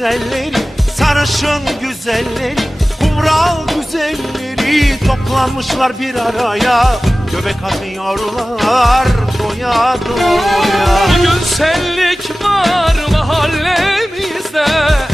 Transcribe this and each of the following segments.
güzelleri Sarışın güzelleri Kumral güzelleri Toplanmışlar bir araya. Göbek atıyorlar Doya doya. Bugün şenlik var mahallemizde.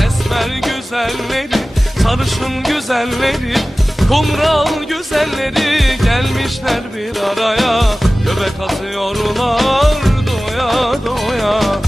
Esmer güzelleri, sarışın güzelleri Kumral güzelleri gelmişler bir araya. Göbek atıyorlar doya doya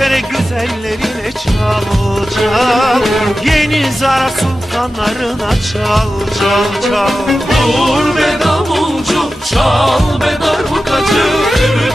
Beştere güzellerine çal çal. Yeni zara sultanlarına çal çal çal. Vur be davulcu, çal be darbukacı.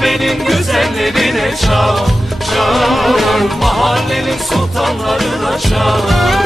Benim güzellerine çal, çal. Mahallenin sultanlarına çal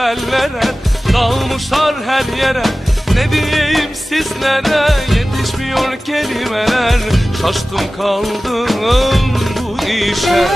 şu güzellere Dalmışlar her yere. Ne diyeyim sizlere Yetişmiyor kelimeler. Şaştım kaldım bu işe.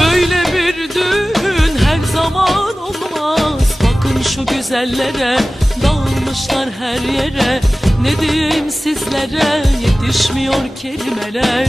Böyle bir düğün her zaman olmaz. Bakın şu güzellere Dağılmışlar her yere. Ne diyeyim sizlere? Yetişmiyor kelimeler.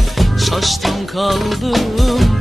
Şaştım kaldım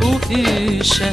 bu işe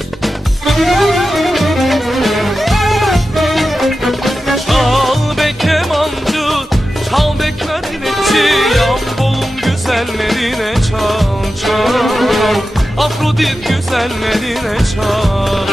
güzellerine çal çal. Afrodit güzellerine çal.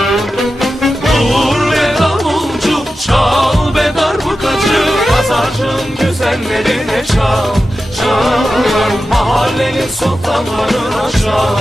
Vur be davulcu Çal be darbukacı Pazarcın güzellerine çal Çal. Mahallenin sultanlarına çal